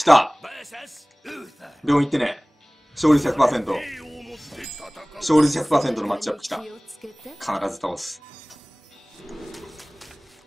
来た。病院行ってね。勝率100%勝率100%のマッチアップ来た。必ず倒す。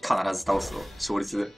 必ず倒すぞ。勝率。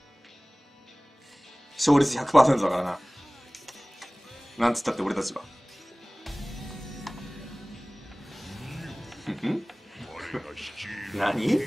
勝率100%だからな。なんつったって俺たちは。何？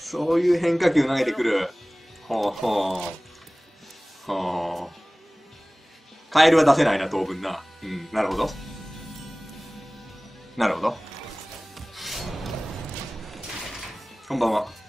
そういう変化球投げてくる。ほうほう。はあ。カエルは出せないな当分な。うん。なるほど。なるほど。こんばんは。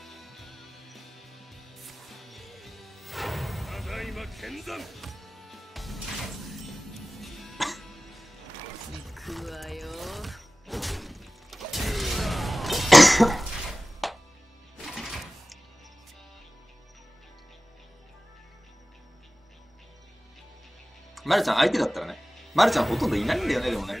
まるちゃん相手だったらね。まるちゃんほとんどいないんだよねでもね。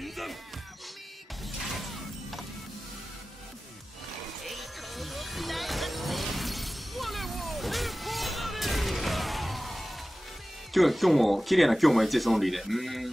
今日今日も綺麗な今日も HS オンリーで。うー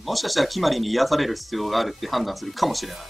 んもしかしたら決まりに癒される必要があるって判断するかもしれない。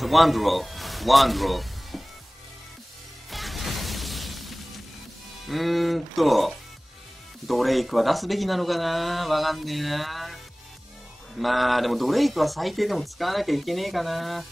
So one draw one draw. うーんと。ドレイクは出すべきなのかな？わかんねえな。まあでもドレイクは最低でも使わなきゃいけねえかな。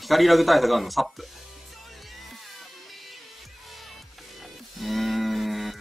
光ラグ対策あるの？サップ。うーん。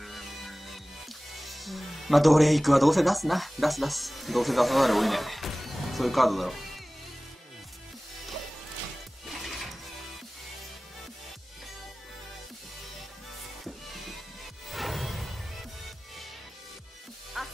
まあドレイクはどうせ出すな。出す出す。どうせ出さざるを得ねえそういうカードだろ。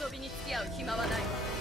遊びに付き合う暇はないわ。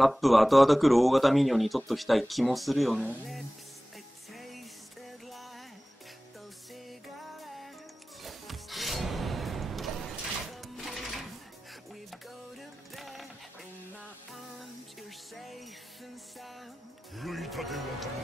サップは後々来る大型ミニオンに取っときたい気もするよね。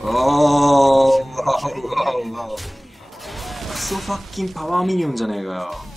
おー。クソファッキンパワーミニオンじゃねえかよ。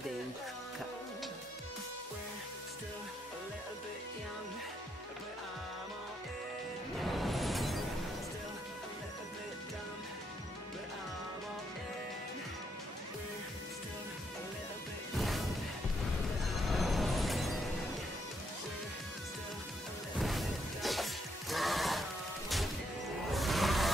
ど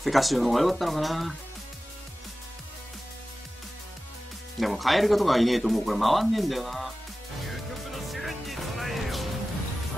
セカシューの方が良かったのかな。でもカエルガとかいねえともうこれ回んねえんだよな。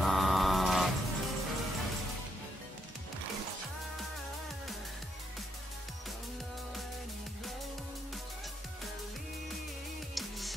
あー。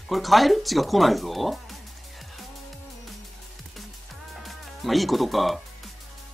これカエルっちが来ないぞ。まあいいことか。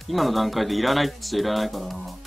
今の段階でいらないっちゃいらないからな。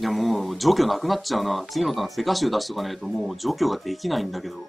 でもう除去なくなっちゃうな次のターンセカシュ出しとかないともう除去ができないんだけど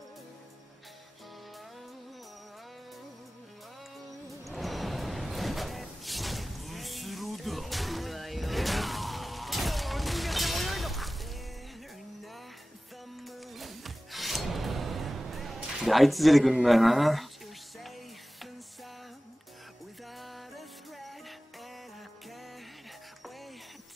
で、あいつ出てくんのよな。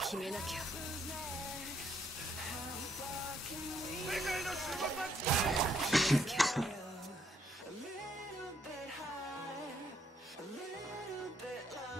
決めなきゃ。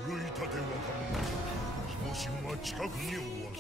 奮い立て若者昇進は近くにおわず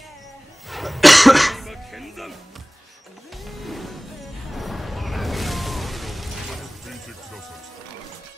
今剣山伝説ください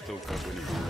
ターゲット確認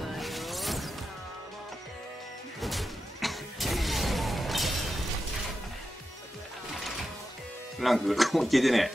ランク、こういけてね。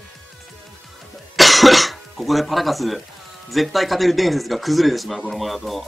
ここでパラカス、絶対勝てる伝説が崩れてしまう、このままだと。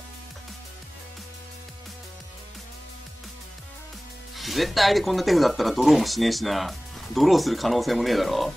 絶対相手こんな手札だったらドローもしねえしな。ドローする可能性もねえだろ。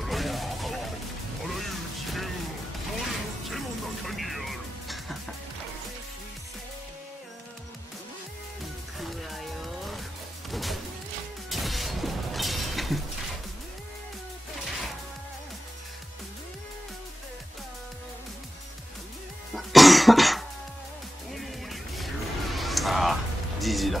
ああ、GG だ。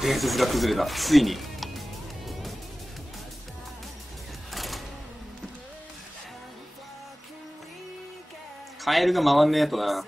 伝説が崩れた。ついに。カエルが回んねえとな。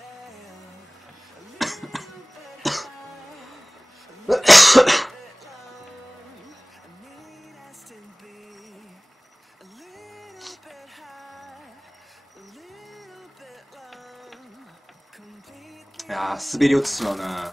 いやー、滑り落ちてしまうな。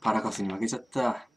パラカスに負けちゃった。